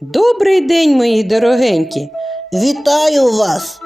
Добрий день, мої дорогенькі. Вітаю вас,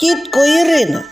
тітко Ірина.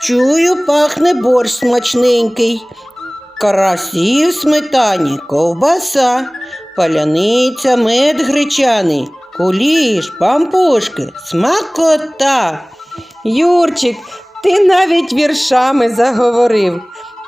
Чую, пахне борщ смачненький. Карасі в сметані, ковбаса, паляниця, мед гречаний, куліш, пампушки, смакота. Юрчик, ти навіть віршами заговорив.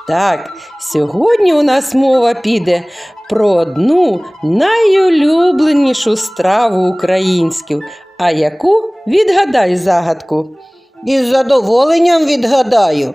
Так, сьогодні у нас мова піде про одну найулюбленішу страву українську. А яку відгадай загадку. Із задоволенням відгадаю.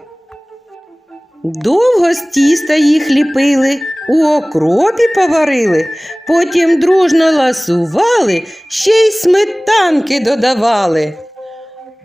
Довго з тіста їх ліпили, у окропі поварили, потім дружно ласували, ще й сметанки додавали.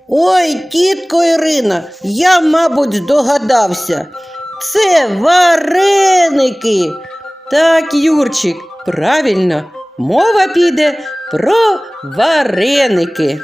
Ой, тітко Ірина, я, мабуть, здогадався. Це вареники. Так, Юрчик, правильно, мова піде про вареники.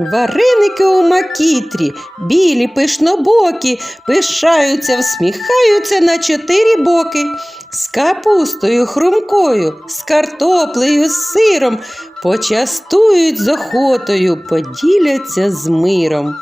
Вареники у макітрі, білі, пишнобокі, пишаються, всміхаються на чотири боки, з капустою хрумкою, з картоплею, з сиром, почастують з охотою, поділяться з миром.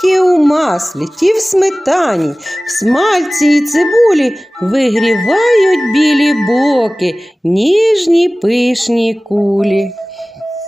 Ті у маслі, ті в сметані, в смальці і цибулі вигрівають білі боки, ніжні пишні кулі.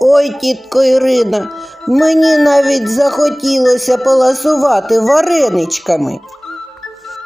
Ой, тітко Ірина, мені навіть захотілося поласувати вареничками.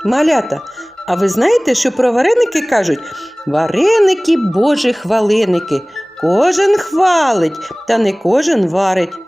Малята, а ви знаєте, що про вареники кажуть? Вареники божі хвалиники. Кожен хвалить, та не кожен варить.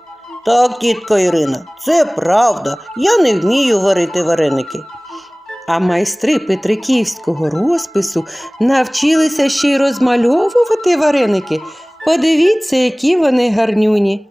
Так, тітко Ірина, це правда. Я не вмію варити вареники. А майстри Петриківського розпису навчилися ще й розмальовувати вареники. Подивіться, які вони гарнюні.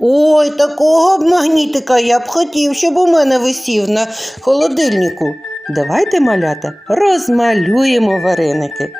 Ой, такого б магнітика я б хотів, щоб у мене висів на холодильнику. Давайте, малята, розмалюємо вареники.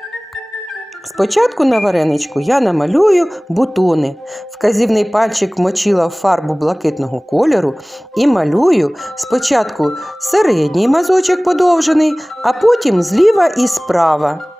Спочатку на вареничку я намалюю бутони. Вказівний пальчик вмочила в фарбу блакитного кольору і малюю спочатку середній мазочок подовжений, а потім зліва і справа.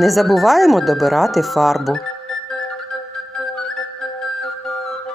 Не забуваємо добирати фарбу.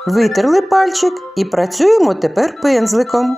Витерли пальчик і працюємо тепер пензликом.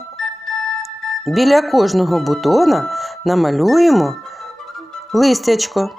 Біля кожного бутона намалюємо листячко.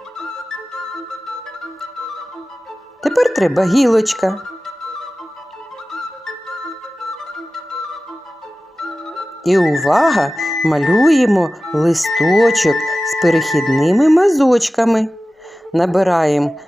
Треба гілочка. І увага! Малюємо листочок з перехідними мазочками. Набираємо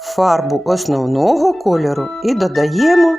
фарбу основного кольору і додаємо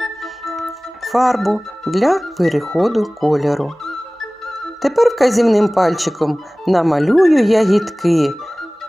фарбу для переходу кольору. Тепер вказівним пальчиком намалюю ягідки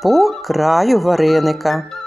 по краю вареника.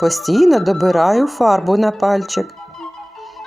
Постійно добираю фарбу на пальчик.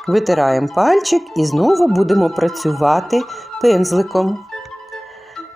Витираємо пальчик і знову будемо працювати пензликом.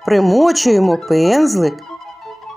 Примочуємо пензлик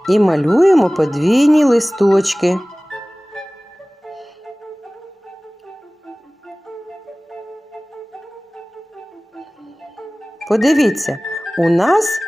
і малюємо подвійні листочки. Подивіться, у нас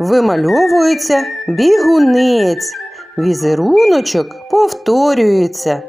вимальовується бігунець. Візеруночок повторюється.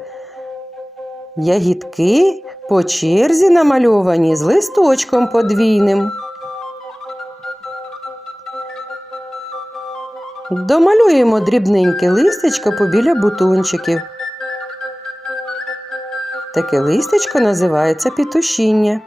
Ягідки по черзі намальовані з листочком подвійним. Домалюємо дрібненьке листечко побіля бутончиків. Таке листечко називається пітушіння.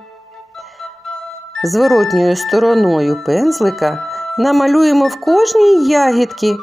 Зворотньою стороною пензлика намалюємо в кожній ягідці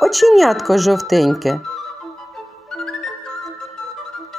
оченятко жовтеньке.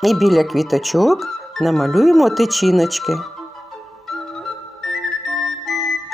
І біля квіточок намалюємо тичіночки.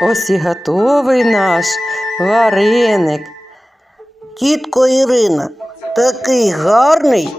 Ось і готовий наш вареник. Тітко Ірина, такий гарний,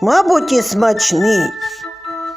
мабуть, і смачний.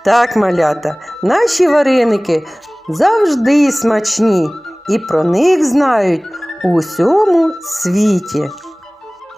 Так, малята, наші вареники завжди смачні, і про них знають у усьому світі.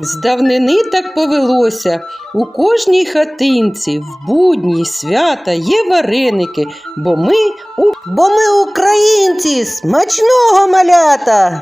З давнини так повелося. У кожній хатинці, в будні свята є вареники, бо ми у Бо ми українці, смачного малята!